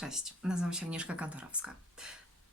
Cześć, nazywam się Agnieszka Kantorowska.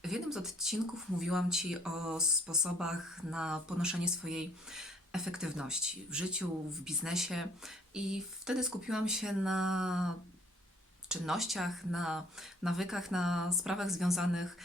W jednym z odcinków mówiłam Ci o sposobach na podnoszenie swojej efektywności w życiu, w biznesie i wtedy skupiłam się na czynnościach, na nawykach, na sprawach związanych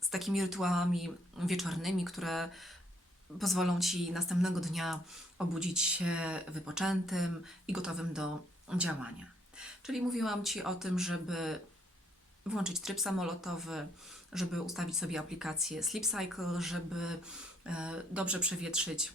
z takimi rytuałami wieczornymi, które pozwolą Ci następnego dnia obudzić się wypoczętym i gotowym do działania. Czyli mówiłam Ci o tym, żeby włączyć tryb samolotowy, żeby ustawić sobie aplikację Sleep Cycle, żeby e, dobrze przewietrzyć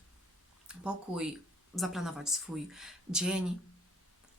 pokój, zaplanować swój dzień,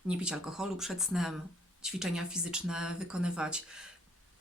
nie pić alkoholu przed snem, ćwiczenia fizyczne wykonywać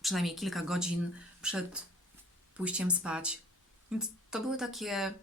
przynajmniej kilka godzin przed pójściem spać. Więc to były takie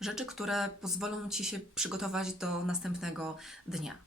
rzeczy, które pozwolą Ci się przygotować do następnego dnia.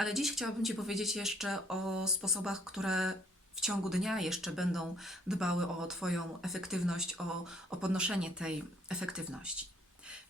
Ale dziś chciałabym Ci powiedzieć jeszcze o sposobach, które w ciągu dnia jeszcze będą dbały o Twoją efektywność, o, o podnoszenie tej efektywności.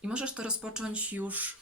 I możesz to rozpocząć już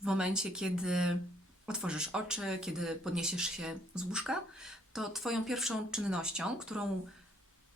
w momencie, kiedy otworzysz oczy, kiedy podniesiesz się z łóżka. To Twoją pierwszą czynnością, którą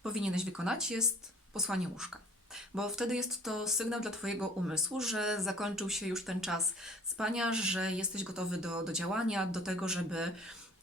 powinieneś wykonać, jest posłanie łóżka. Bo wtedy jest to sygnał dla Twojego umysłu, że zakończył się już ten czas spania, że jesteś gotowy do, do działania, do tego, żeby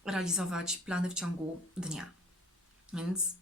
realizować plany w ciągu dnia. Więc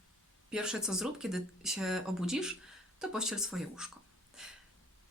pierwsze co zrób, kiedy się obudzisz, to pościel swoje łóżko.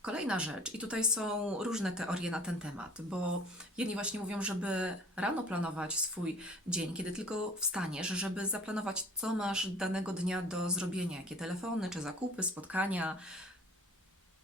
Kolejna rzecz, i tutaj są różne teorie na ten temat, bo jedni właśnie mówią, żeby rano planować swój dzień, kiedy tylko wstaniesz, żeby zaplanować, co masz danego dnia do zrobienia, jakie telefony czy zakupy, spotkania,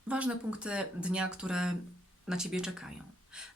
ważne punkty dnia, które na ciebie czekają.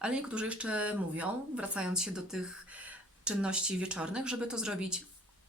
Ale niektórzy jeszcze mówią, wracając się do tych czynności wieczornych, żeby to zrobić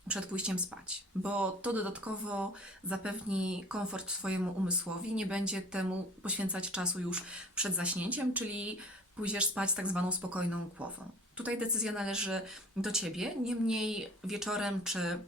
przed pójściem spać, bo to dodatkowo zapewni komfort Twojemu umysłowi, nie będzie temu poświęcać czasu już przed zaśnięciem, czyli pójdziesz spać tak zwaną spokojną głową. Tutaj decyzja należy do Ciebie, niemniej wieczorem czy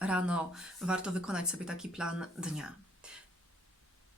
rano warto wykonać sobie taki plan dnia.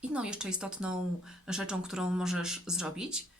Inną jeszcze istotną rzeczą, którą możesz zrobić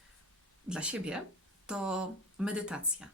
dla siebie, to medytacja.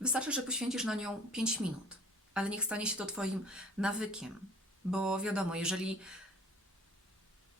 Wystarczy, że poświęcisz na nią 5 minut, ale niech stanie się to Twoim nawykiem, bo wiadomo, jeżeli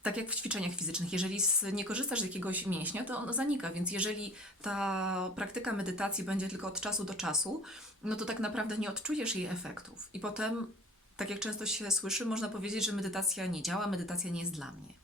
tak jak w ćwiczeniach fizycznych, jeżeli nie korzystasz z jakiegoś mięśnia, to on zanika, więc jeżeli ta praktyka medytacji będzie tylko od czasu do czasu, no to tak naprawdę nie odczujesz jej efektów. I potem, tak jak często się słyszy, można powiedzieć, że medytacja nie działa, medytacja nie jest dla mnie.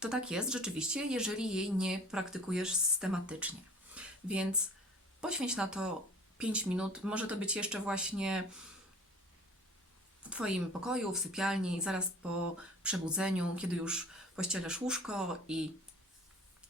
To tak jest rzeczywiście, jeżeli jej nie praktykujesz systematycznie. Więc poświęć na to 5 minut. Może to być jeszcze właśnie w Twoim pokoju, w sypialni, zaraz po przebudzeniu, kiedy już pościelesz łóżko i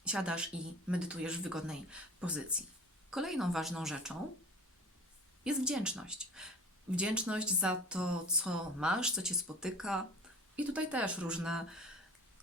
siadasz i medytujesz w wygodnej pozycji. Kolejną ważną rzeczą jest wdzięczność. Wdzięczność za to, co masz, co cię spotyka. I tutaj też różne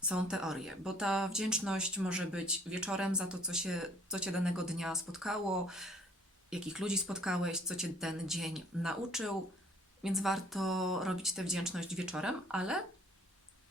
są teorie, bo ta wdzięczność może być wieczorem za to, co, się, co cię danego dnia spotkało, jakich ludzi spotkałeś, co cię ten dzień nauczył, więc warto robić tę wdzięczność wieczorem, ale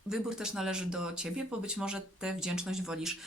wybór też należy do ciebie, bo być może tę wdzięczność wolisz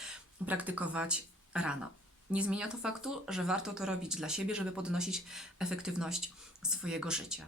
praktykować rano. Nie zmienia to faktu, że warto to robić dla siebie, żeby podnosić efektywność swojego życia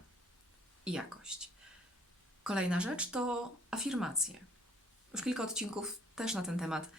i jakość. Kolejna rzecz to afirmacje. Już kilka odcinków też na ten temat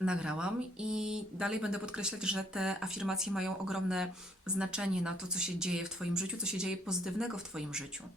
nagrałam i dalej będę podkreślać, że te afirmacje mają ogromne znaczenie na to, co się dzieje w Twoim życiu, co się dzieje pozytywnego w Twoim życiu.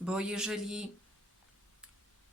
Bo jeżeli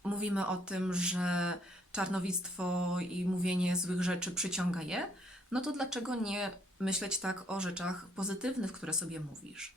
mówimy o tym, że czarnowictwo i mówienie złych rzeczy przyciąga je, no to dlaczego nie myśleć tak o rzeczach pozytywnych, które sobie mówisz?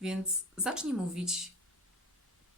Więc zacznij mówić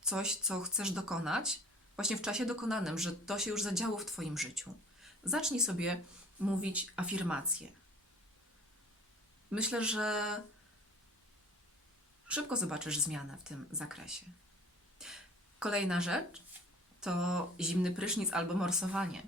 coś, co chcesz dokonać, właśnie w czasie dokonanym, że to się już zadziało w Twoim życiu. Zacznij sobie mówić afirmacje. Myślę, że szybko zobaczysz zmianę w tym zakresie. Kolejna rzecz to zimny prysznic albo morsowanie.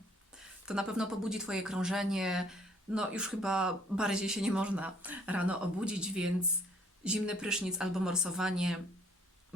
To na pewno pobudzi Twoje krążenie. No, już chyba bardziej się nie można rano obudzić, więc zimny prysznic albo morsowanie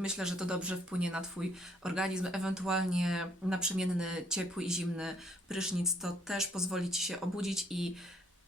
myślę, że to dobrze wpłynie na Twój organizm. Ewentualnie naprzemienny ciepły i zimny prysznic to też pozwoli Ci się obudzić i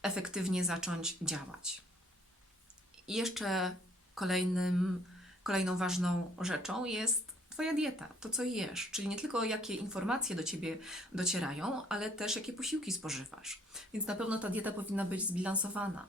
efektywnie zacząć działać. I jeszcze kolejnym, kolejną ważną rzeczą jest Twoja dieta, to co jesz, czyli nie tylko jakie informacje do Ciebie docierają, ale też jakie posiłki spożywasz. Więc na pewno ta dieta powinna być zbilansowana.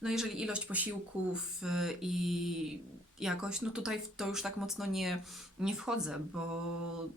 No jeżeli ilość posiłków y, i jakość, no tutaj w to już tak mocno nie, nie wchodzę, bo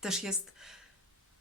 też jest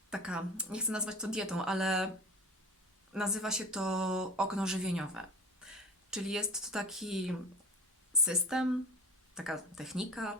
taka, nie chcę nazwać to dietą, ale nazywa się to okno żywieniowe. Czyli jest to taki system, taka technika.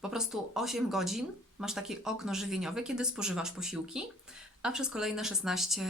Po prostu 8 godzin masz takie okno żywieniowe, kiedy spożywasz posiłki, a przez kolejne 16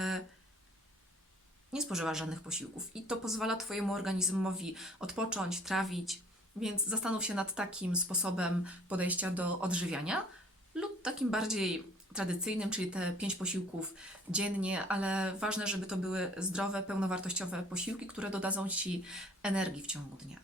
nie spożywasz żadnych posiłków. I to pozwala Twojemu organizmowi odpocząć, trawić. Więc zastanów się nad takim sposobem podejścia do odżywiania lub takim bardziej tradycyjnym, czyli te 5 posiłków dziennie, ale ważne, żeby to były zdrowe, pełnowartościowe posiłki, które dodadzą Ci energii w ciągu dnia.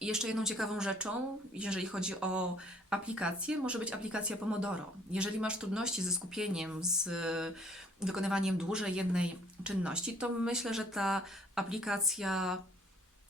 I jeszcze jedną ciekawą rzeczą, jeżeli chodzi o aplikację, może być aplikacja Pomodoro. Jeżeli masz trudności ze skupieniem, z wykonywaniem dłużej jednej czynności, to myślę, że ta aplikacja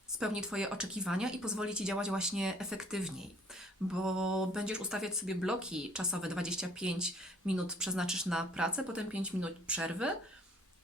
spełni Twoje oczekiwania i pozwoli Ci działać właśnie efektywniej, bo będziesz ustawiać sobie bloki czasowe 25 minut przeznaczysz na pracę, potem 5 minut przerwy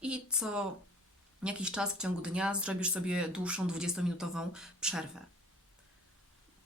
i co jakiś czas w ciągu dnia zrobisz sobie dłuższą 20-minutową przerwę.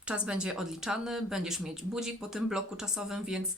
Czas będzie odliczany, będziesz mieć budzik po tym bloku czasowym, więc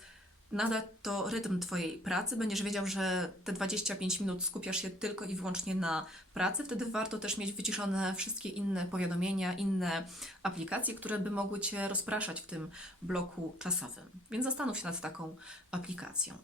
nada to rytm Twojej pracy. Będziesz wiedział, że te 25 minut skupiasz się tylko i wyłącznie na pracy. Wtedy warto też mieć wyciszone wszystkie inne powiadomienia, inne aplikacje, które by mogły Cię rozpraszać w tym bloku czasowym. Więc zastanów się nad taką aplikacją.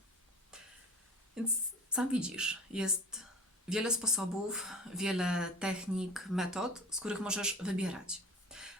Więc sam widzisz, jest wiele sposobów, wiele technik, metod, z których możesz wybierać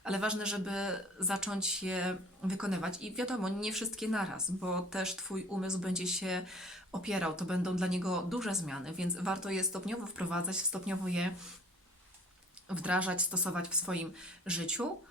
ale ważne, żeby zacząć je wykonywać. I wiadomo, nie wszystkie naraz, bo też Twój umysł będzie się opierał. To będą dla niego duże zmiany, więc warto je stopniowo wprowadzać, stopniowo je wdrażać, stosować w swoim życiu.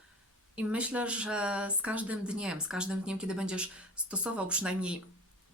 I myślę, że z każdym dniem, z każdym dniem, kiedy będziesz stosował przynajmniej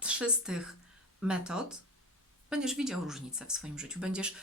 trzy z tych metod, będziesz widział różnicę w swoim życiu. Będziesz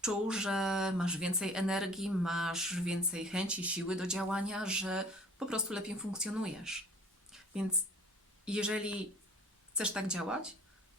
czuł, że masz więcej energii, masz więcej chęci, siły do działania, że po prostu lepiej funkcjonujesz. Więc jeżeli chcesz tak działać,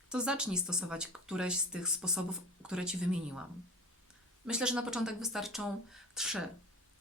to zacznij stosować któreś z tych sposobów, które Ci wymieniłam. Myślę, że na początek wystarczą trzy,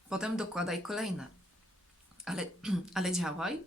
potem dokładaj kolejne. Ale, ale działaj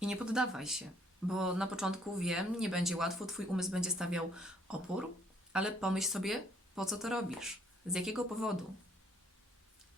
i nie poddawaj się, bo na początku wiem, nie będzie łatwo, Twój umysł będzie stawiał opór, ale pomyśl sobie, po co to robisz? Z jakiego powodu?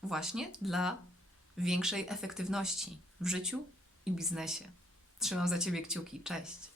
Właśnie dla większej efektywności w życiu i biznesie. Trzymam za Ciebie kciuki. Cześć.